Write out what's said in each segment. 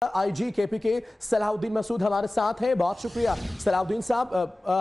آئی جی کے پی کے صلاح الدین مسعود ہمارے ساتھ ہیں۔ بہت شکریہ۔ صلاح الدین صاحب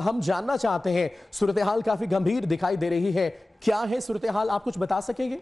ہم جاننا چاہتے ہیں، صورتحال کافی گمبھیر دکھائی دے رہی ہے۔ کیا ہے صورتحال؟ آپ کچھ بتا سکیں گے؟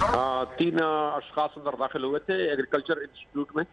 ہاں، تین اشخاص اندر داخل ہوئے تھے ایگریکلچر انسٹیٹیوٹ میں۔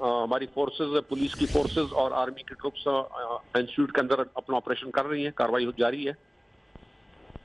ہماری فورسز پولیس کی فورسز اور آرمی کی ٹروپس انسٹیٹیوٹ کے اندر اپنا آپریشن کر رہی ہیں۔ کاروائی جاری ہے۔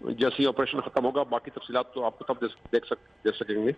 جیسے ہی آپریشن ختم ہوگا، باقی تفصیلات تو آپ کو تب دیکھ سکیں گے۔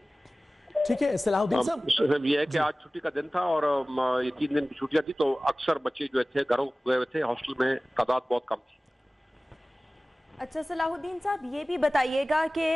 ٹھیک ہے صلاح الدین صاحب۔ یہ ہے کہ آج چھٹی کا دن تھا اور یہ تین دن کی چھٹیاں تھی تو اکثر بچے جو تھے گھروں گئے ہوئے تھے ہاسٹل میں تعداد بہت کم تھی۔ اچھا صلاح الدین صاحب یہ بھی بتائیے گا کہ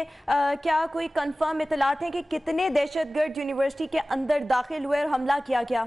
کیا کوئی کنفرم اطلاعات ہیں کہ کتنے دہشت گرد یونیورسٹی کے اندر داخل ہوئے اور حملہ کیا کیا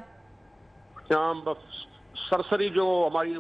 سرسری جو ہماری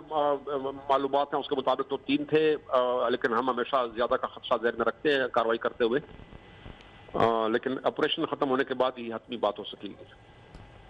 معلومات ہیں اس کے مطابق تو تین تھے لیکن ہم ہمیشہ زیادہ کا خدشہ ذہن میں رکھتے ہیں کاروائی کرتے ہوئے۔ لیکن آپریشن ختم ہونے کے بعد ہی حتمی بات ہو سکے گی۔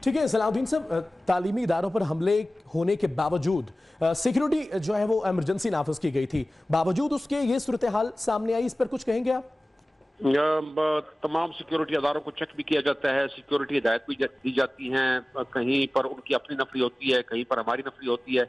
ٹھیک ہے صلاح الدین صاحب تعلیمی اداروں پر حملے ہونے کے باوجود سیکیورٹی جو ہے وہ ایمرجنسی نافذ کی گئی تھی۔ باوجود اس کے یہ صورتحال سامنے آئی اس پر کچھ کہیں گے آپ؟ تمام سیکیورٹی اداروں کو چیک بھی کیا جاتا ہے سیکیورٹی ہدایت بھی دی جاتی ہیں۔ کہیں پر ان کی اپنی نفری ہوتی ہے کہیں پر ہماری نفری ہوتی ہے۔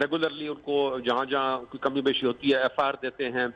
ریگولرلی ان کو جہاں جہاں کوئی کمی بیشی ہوتی ہے ایف آئی آر دیتے ہیں۔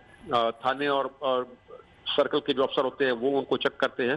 تھانے اور سرکل کے جو افسر ہوتے ہیں وہ ان کو چیک کرتے ہیں۔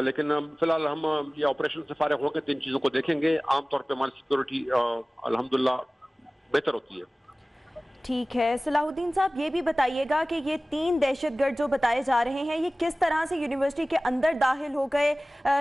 لیکن فی الحال ہم یہ آپریشن سے فارغ ہو کے تین چیزوں کو دیکھیں گے۔ عام طور پہ ہماری سیکورٹی الحمدللہ بہتر ہوتی ہے۔ ٹھیک ہے۔ صلاح الدین صاحب یہ بھی بتائیے گا کہ یہ تین دہشت گرد جو بتائے جا رہے ہیں یہ کس طرح سے یونیورسٹی کے اندر داخل ہو گئے؟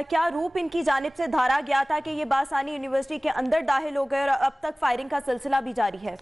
کیا روپ ان کی جانب سے دھارا گیا تھا کہ یہ باسانی یونیورسٹی کے اندر داخل ہو گئے اور اب تک فائرنگ کا سلسلہ بھی جاری ہے؟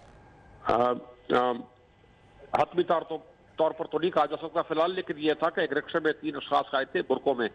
حتمی طور تو طور پر تو نہیں کہا جا سکتا فی الحال لیکن یہ تھا کہ ایک رکشے میں تین اشخاص آئے تھے برکوں میں۔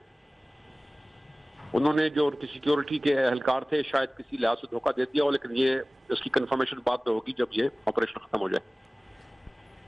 انہوں نے جو ان کی سیکیورٹی کے اہلکار تھے شاید کسی لحاظ سے دھوکہ دے دیا ہو لیکن یہ اس کی کنفرمیشن بات پہ ہوگی جب یہ آپریشن ختم ہو جائے۔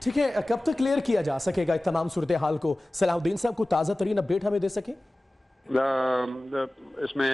ٹھیک ہے کب تک کلیئر کیا جا سکے گا تمام صورتحال کو؟ صلاح الدین صاحب کو تازہ ترین اپڈیٹ ہمیں دے سکیں؟ اس میں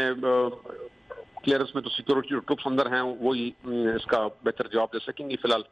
کلیئرنس میں تو سیکیورٹی ٹروپس اندر ہیں وہی اس کا بہتر جواب دے سکیں گی فی الحال۔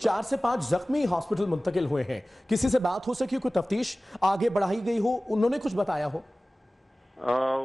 چار سے پانچ زخمی ہاسپٹل منتقل ہوئے ہیں۔ کسی سے بات ہو سکی کوئی تفتیش آگے بڑھائی گئی ہو انہوں نے کچھ بتایا ہو؟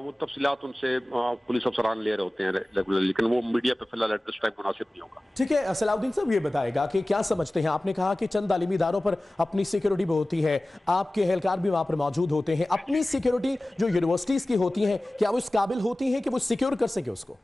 وہ تفصیلات ان سے پولیس افسران لے رہے ہوتے ہیں لیکن وہ میڈیا پہ فی الحال ایٹ دس ٹائم مناسب نہیں ہوگا۔ ٹھیک ہے صلاح الدین صاحب یہ بتائے گا کہ کیا سمجھتے ہیں؟ آپ نے کہا کہ چند تعلیمی اداروں پر اپنی سیکیورٹی بھی ہوتی ہے۔ آپ کے اہلکار بھی وہاں پر موجود ہوتے ہیں۔ اپنی سیکیورٹی جو یونیورسٹیز کی ہوتی ہیں کیا وہ اس قابل ہوتی ہیں کہ وہ سیکیور کر سکے اس کو؟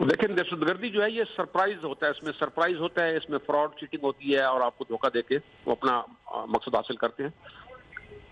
لیکن دہشت گردی جو ہے یہ سرپرائز ہوتا ہے اس میں سرپرائز ہوتا ہے اس میں فراڈ چیٹنگ ہوتی ہے اور آپ کو دھوکہ دے کے وہ اپنا مقصد حاصل کرتے ہیں۔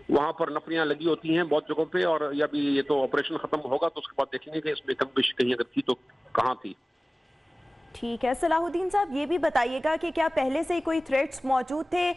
وہاں پر نفریاں لگی ہوتی ہیں بہت جگہوں پہ اور یا بھی یہ تو آپریشن ختم ہوگا تو اس کے بعد دیکھیں گے کہ اس میں کم بیشی کہیں اگر تھی تو کہاں تھی۔ ٹھیک ہے صلاح الدین صاحب یہ بھی بتائیے گا کہ کیا پہلے سے کوئی تھریٹس موجود تھے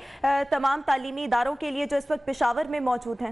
تمام تعلیمی اداروں کے لیے جو اس وقت پشاور میں موجود ہیں؟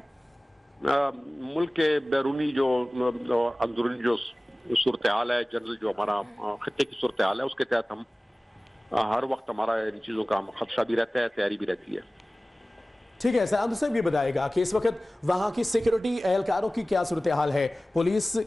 ملک کے بیرونی جو اندرونی جو صورتحال ہے جنرل جو ہمارا خطے کی صورتحال ہے اس کے تحت ہم ہر وقت ہمارا ان چیزوں کا خدشہ بھی رہتا ہے تیاری بھی رہتی ہے۔ ٹھیک ہے سیاد صاحب یہ بتائے گا کہ اس وقت وہاں کی سیکیورٹی اہلکاروں کی کیا صورتحال ہے؟ پولیس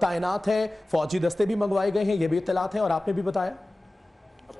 تعینات ہے فوجی دستے بھی منگوائے گئے ہیں یہ بھی اطلاعات ہیں اور آپ نے بھی بتایا؟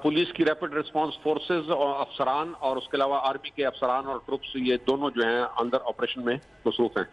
پولیس کی ریپڈ ریسپانس فورسز اور افسران اور اس کے علاوہ آرمی کے افسران اور ٹروپس یہ دونوں جو ہیں اندر آپریشن میں مصروف ہیں۔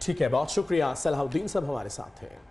ٹھیک ہے بہت شکریہ صلاح الدین صاحب ہمارے ساتھ ہیں۔